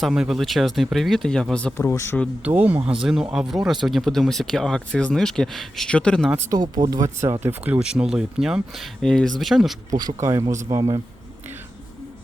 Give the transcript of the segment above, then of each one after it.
Самий величезний привіт. Я вас запрошую до магазину Аврора. Сьогодні подивимося, які акції знижки з 14 по 20 включно липня. І, звичайно ж, пошукаємо з вами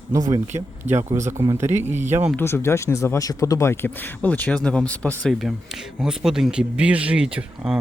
новинки. Дякую за коментарі. І я вам дуже вдячний за ваші вподобайки. Величезне вам спасибі. Господинки, біжіть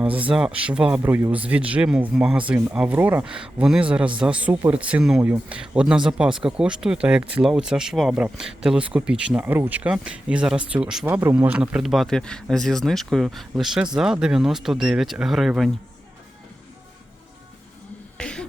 за шваброю з віджиму в магазин Аврора. Вони зараз за супер ціною. Одна запаска коштує, та як ціла оця швабра, телескопічна ручка. І зараз цю швабру можна придбати зі знижкою лише за 99 гривень.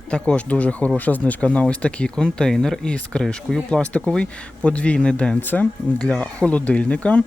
Також дуже хороша знижка на ось такий контейнер із кришкою пластиковий, подвійне денце для холодильника.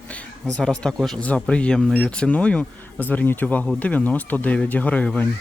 Зараз також за приємною ціною. Зверніть увагу 99 гривень.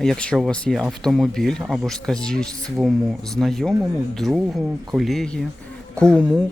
Якщо у вас є автомобіль, або ж скажіть своєму знайомому, другу, колегі, куму.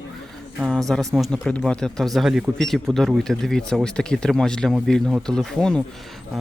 Зараз можна придбати та взагалі купіть і подаруйте. Дивіться, ось такий тримач для мобільного телефону.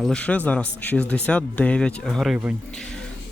Лише зараз 69 гривень.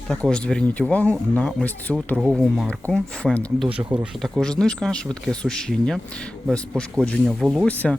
Також зверніть увагу на ось цю торгову марку. Фен дуже хороша також знижка, швидке сушіння, без пошкодження волосся,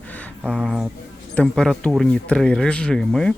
температурні три режими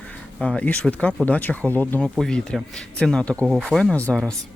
і швидка подача холодного повітря. Ціна такого фена зараз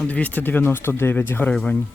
299 гривень.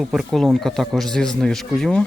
Суперколонка також зі знижкою,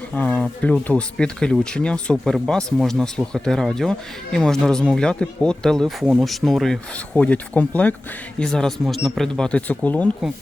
Bluetooth підключення, супербас, можна слухати радіо і можна розмовляти по телефону. Шнури входять в комплект, і зараз можна придбати цю колонку.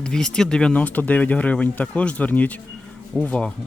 299 гривень. Також зверніть увагу.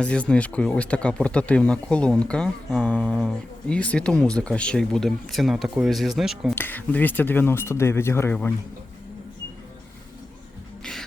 Зі знижкою ось така портативна колонка а, і світомузика ще й буде. Ціна такої зі знижкою 299 гривень.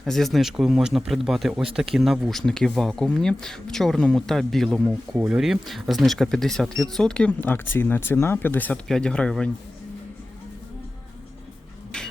Зі знижкою можна придбати ось такі навушники вакуумні в чорному та білому кольорі. Знижка 50%, акційна ціна 55 гривень.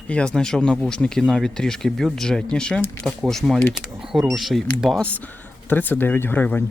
Я знайшов навушники навіть трішки бюджетніше. Також мають хороший бас 39 гривень.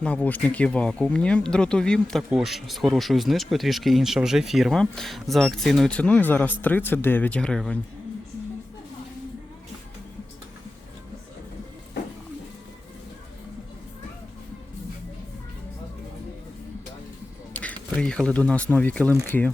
Навушники вакуумні дротові, також з хорошою знижкою, трішки інша вже фірма. За акційною ціною зараз 39 гривень. Приїхали до нас нові килимки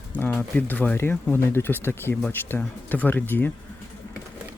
під двері. Вони йдуть ось такі, бачите, тверді,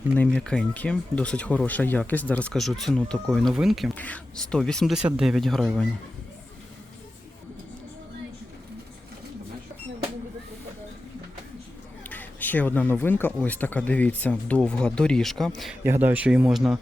не м'якенькі, досить хороша якість. Зараз скажу ціну такої новинки. 189 гривень. Ще одна новинка, ось така, дивіться, довга доріжка. Я гадаю, що її можна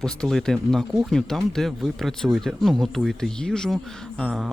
постелити на кухню там, де ви працюєте. Ну, готуєте їжу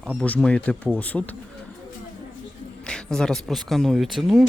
або ж миєте посуд. Зараз просканую ціну.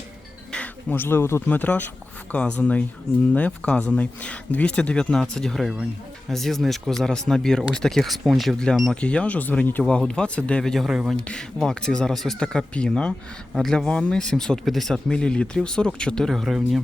Можливо, тут метраж вказаний, не вказаний. 219 гривень. Зі знижкою зараз набір ось таких спонжів для макіяжу. Зверніть увагу, 29 гривень. В акції зараз ось така піна для ванни 750 мл, 44 гривні.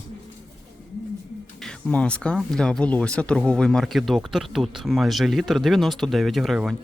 Маска для волосся торгової марки Доктор. Тут майже літр 99 гривень.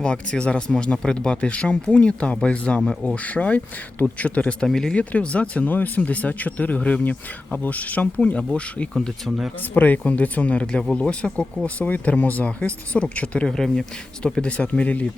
В акції зараз можна придбати шампуні та бальзами Ошай. Тут 400 мл за ціною 74 гривні. Або ж шампунь, або ж і кондиціонер. Спрей-кондиціонер для волосся кокосовий, термозахист 44 гривні 150 мл.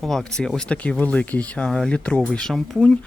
В акції ось такий великий літровий шампунь.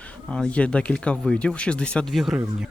Є декілька видів 62 гривні.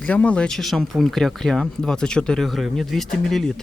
Для малечі шампунь кря-кря 24 гривні 200 мл.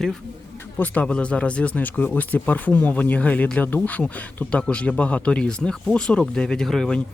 Поставили зараз зі знижкою ось ці парфумовані гелі для душу. Тут також є багато різних по 49 гривень.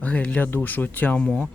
Гель для душу Тямо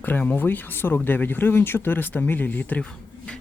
кремовий 49 гривень 400 мл.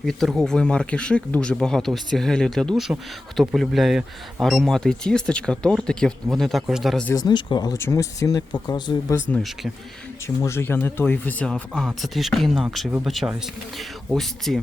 Від торгової марки Шик дуже багато ось цих гелів для душу. Хто полюбляє аромати тістечка, тортиків, вони також зараз зі знижкою, але чомусь цінник показує без знижки. Чи може я не той взяв? А, це трішки інакше, вибачаюсь. Ось ці,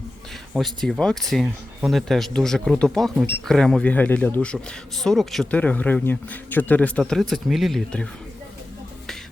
ось ці в акції, вони теж дуже круто пахнуть. Кремові гелі для душу 44 гривні 430 мл.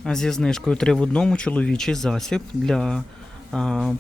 А зі знижкою 3 в одному чоловічий засіб для а,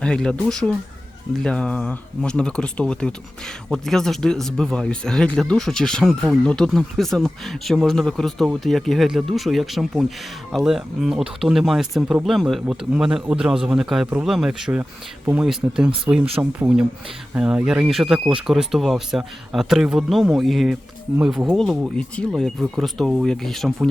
гель для душу для можна використовувати. От, от я завжди збиваюсь, гель для душу чи шампунь. Ну тут написано, що можна використовувати як і гель для душу, як шампунь. Але от хто не має з цим проблеми, от у мене одразу виникає проблема, якщо я помиюсь не тим своїм шампунем. Е, Я раніше також користувався три в одному і мив голову і тіло, як використовував як і шампунь,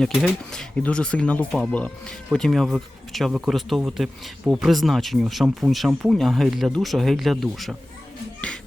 як і гель, і дуже сильна лупа була. Потім я почав використовувати по призначенню шампунь-шампунь, а гель для душа, гель для душа.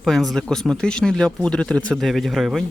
Пензлик косметичний для пудри 39 гривень.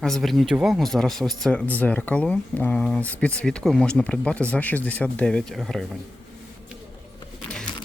А зверніть увагу, зараз ось це дзеркало з підсвіткою можна придбати за 69 гривень.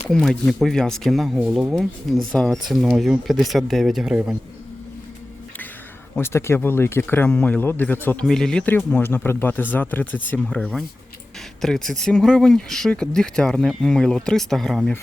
Кумедні пов'язки на голову за ціною 59 гривень. Ось таке велике крем-мило 900 мл можна придбати за 37 гривень. 37 гривень шик дігтярне мило 300 грамів.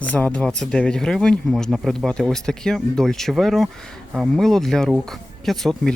За 29 гривень можна придбати ось таке Dolce Vero мило для рук 500 мл.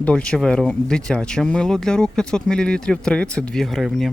Dolce Vero дитяче мило для рук 500 мл 32 гривні.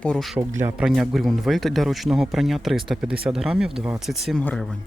Порошок для прання Grünwald для ручного прання 350 грамів 27 гривень.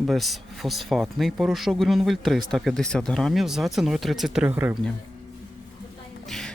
Безфосфатний порошок Grünwald 350 грамів за ціною 33 гривні.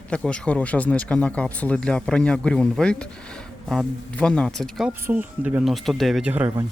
Також хороша знижка на капсули для прання Grünwald. 12 капсул 99 гривень.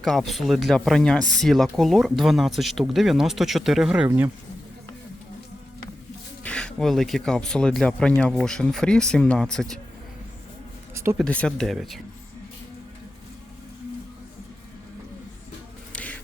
Капсули для прання Сіла Color 12 штук 94 гривні. Великі капсули для прання Wash and Free 17 159.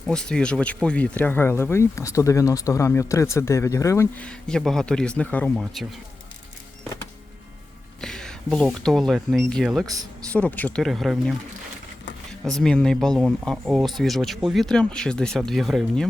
Освіжувач повітря гелевий 190 грамів 39 гривень. Є багато різних ароматів. Блок туалетний Gelex 44 гривні. Змінний балон освіжувач повітря 62 гривні.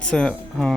Це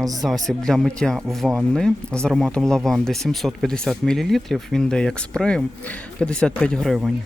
засіб для миття ванни з ароматом лаванди 750 мл. Він йде як спреєм 55 гривень.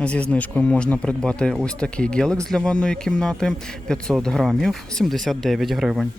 Зі знижкою можна придбати ось такий гелекс для ванної кімнати 500 грамів 79 гривень.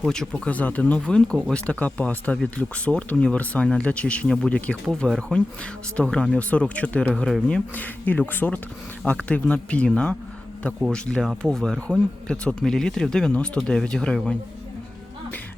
Хочу показати новинку. Ось така паста від Luxort, універсальна для чищення будь-яких поверхонь. 100 грамів 44 гривні. І Luxort активна піна, також для поверхонь 500 мл 99 гривень.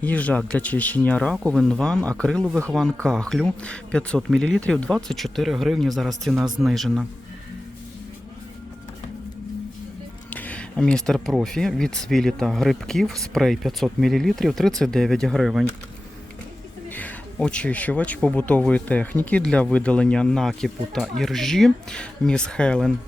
Їжак для чищення раковин, ван, акрилових ван, кахлю 500 мл 24 гривні. Зараз ціна знижена. Містер Профі від свілі та грибків спрей 500 мл 39 гривень. Очищувач побутової техніки для видалення накипу та іржі Міс Хелен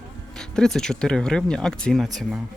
34 гривні акційна ціна.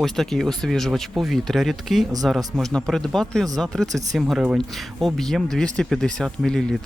Ось такий освіжувач повітря рідкий. Зараз можна придбати за 37 гривень. Об'єм 250 мл.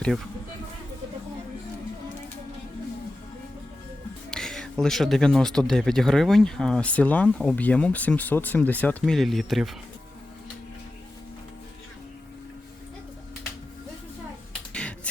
Лише 99 гривень, а сілан об'ємом 770 мл.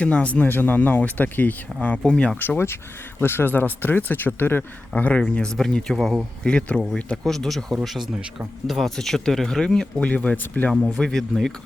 Ціна знижена на ось такий пом'якшувач. Лише зараз 34 гривні. Зверніть увагу, літровий. Також дуже хороша знижка. 24 гривні олівець плямовивідник.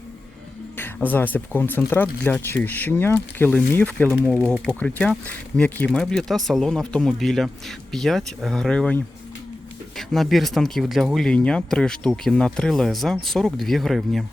Засіб концентрат для чищення килимів, килимового покриття, м'які меблі та салон автомобіля 5 гривень. Набір станків для гуління 3 штуки на 3 леза 42 гривні.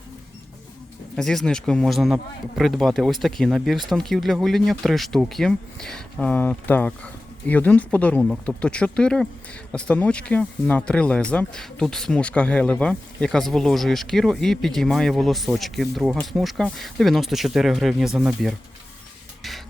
Зі знижкою можна на- придбати ось такий набір станків для гуління 3 штуки. А, так. І один в подарунок, тобто 4 станочки на 3 леза. Тут смужка гелева, яка зволожує шкіру і підіймає волосочки. Друга смужка 94 гривні за набір.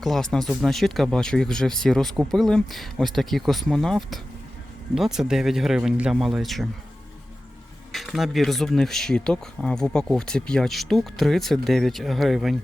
Класна зубна щітка, бачу, їх вже всі розкупили. Ось такий космонавт 29 гривень для малечі. Набір зубних щіток в упаковці 5 штук 39 гривень.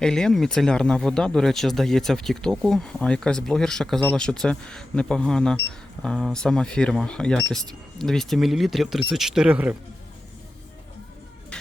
Елен, міцелярна вода, до речі, здається в Тіктоку. А якась блогерша казала, що це непогана а, сама фірма, якість 200 мл 34 гривень.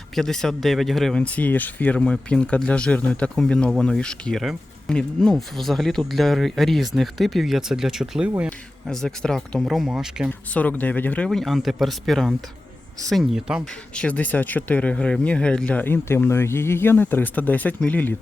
59 гривень цієї ж фірми пінка для жирної та комбінованої шкіри. Ну, взагалі тут для різних типів є це для чутливої з екстрактом ромашки. 49 гривень антиперспірант. Синіта 64 гривні, гель для інтимної гігієни 310 мл.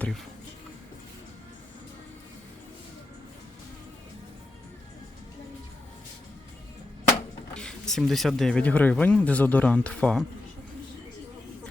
79 гривень, дезодорант ФА.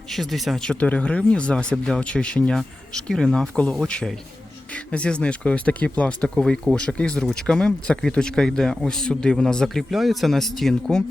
64 гривні засіб для очищення шкіри навколо очей. Зі знижкою ось такий пластиковий кошик із ручками. Ця квіточка йде ось сюди, вона закріпляється на стінку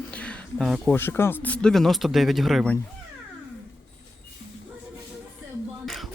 е, кошика 99 гривень.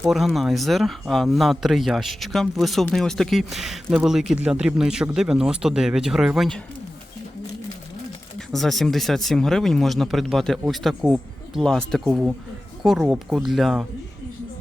Органайзер на три ящичка. Висувний ось такий невеликий для дрібничок 99 гривень. За 77 гривень можна придбати ось таку пластикову коробку для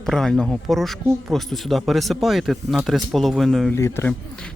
прального порошку. Просто сюди пересипаєте на 3,5 літри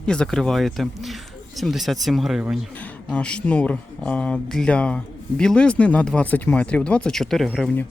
і закриваєте. 77 гривень. Шнур для білизни на 20 метрів 24 гривні.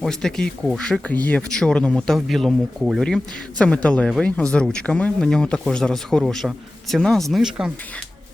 Ось такий кошик є в чорному та в білому кольорі. Це металевий з ручками. На нього також зараз хороша ціна, знижка.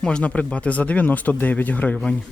Можна придбати за 99 гривень.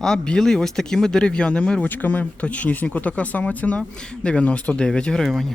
А білий ось такими дерев'яними ручками. Точнісінько така сама ціна 99 гривень.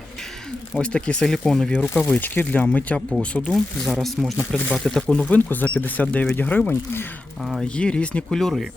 Ось такі силіконові рукавички для миття посуду. Зараз можна придбати таку новинку за 59 гривень. Є різні кольори.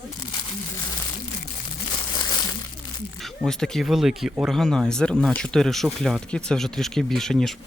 Ось такий великий органайзер на 4 шухлядки. Це вже трішки більше, ніж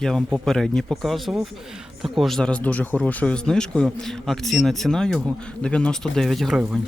я вам попередній показував. Також зараз дуже хорошою знижкою. Акційна ціна його 99 гривень.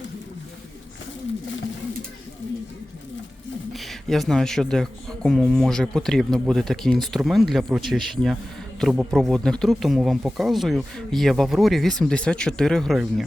Я знаю, що декому може потрібно буде такий інструмент для прочищення трубопроводних труб, тому вам показую. Є в Аврорі 84 гривні.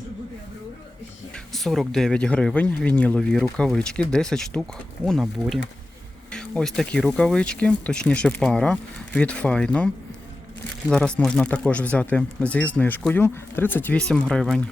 49 гривень, вінілові рукавички, 10 штук у наборі. Ось такі рукавички, точніше пара від Файно. Зараз можна також взяти зі знижкою 38 гривень.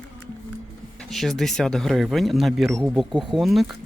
60 гривень набір губок кухонник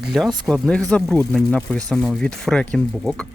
для складних забруднень написано від Фрекінбок.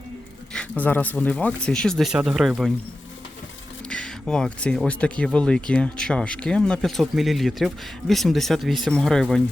Зараз вони в акції 60 гривень. В акції ось такі великі чашки на 500 мл 88 гривень.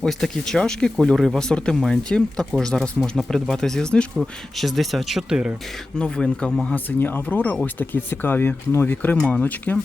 Ось такі чашки, кольори в асортименті. Також зараз можна придбати зі знижкою 64. Новинка в магазині Аврора. Ось такі цікаві нові креманочки.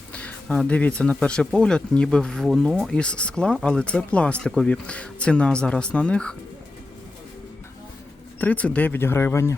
Дивіться, на перший погляд, ніби воно із скла, але це пластикові. Ціна зараз на них 39 гривень.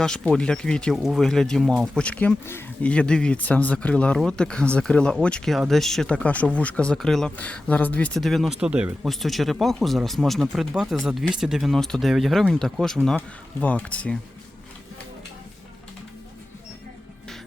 Кашпо для квітів у вигляді мавпочки. Є, дивіться, закрила ротик, закрила очки, а де ще така, що вушка закрила. Зараз 299. Ось цю черепаху зараз можна придбати за 299 гривень. Також вона в акції.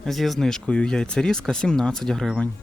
Зі знижкою яйцерізка 17 гривень.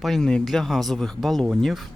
Пальник для газових балонів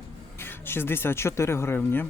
64 гривні.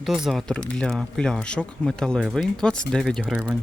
Дозатор для пляшок металевий 29 гривень.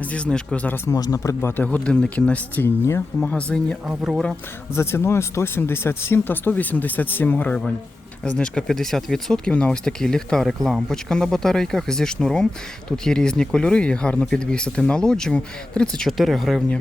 Зі знижкою зараз можна придбати годинники настінні в магазині Аврора за ціною 177 та 187 гривень. Знижка 50% на ось такий ліхтарик лампочка на батарейках зі шнуром. Тут є різні кольори, їх гарно підвісити на лоджію 34 гривні.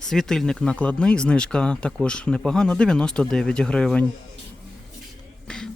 Світильник накладний, знижка також непогана 99 гривень.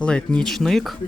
Лед нічник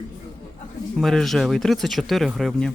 мережевий 34 гривні.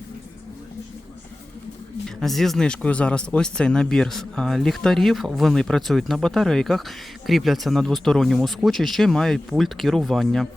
Зі знижкою зараз ось цей набір ліхтарів. Вони працюють на батарейках, кріпляться на двосторонньому скотчі, ще й мають пульт керування.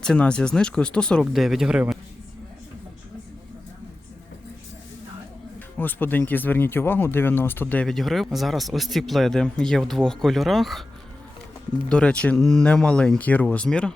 Ціна зі знижкою 149 гривень. Господинки, зверніть увагу, 99 гривень. Зараз ось ці пледи є в двох кольорах. До речі, немаленький розмір.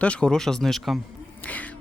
Теж хороша знижка.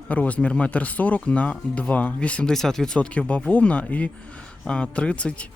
Розмір 1,40 на 2. 80% бавовна і 30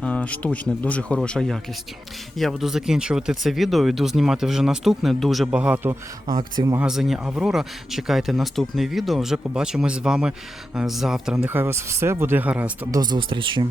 а, штучне. Дуже хороша якість. Я буду закінчувати це відео, йду знімати вже наступне. Дуже багато акцій в магазині Аврора. Чекайте наступне відео. Вже побачимось з вами е, завтра. Нехай вас все буде гаразд. До зустрічі.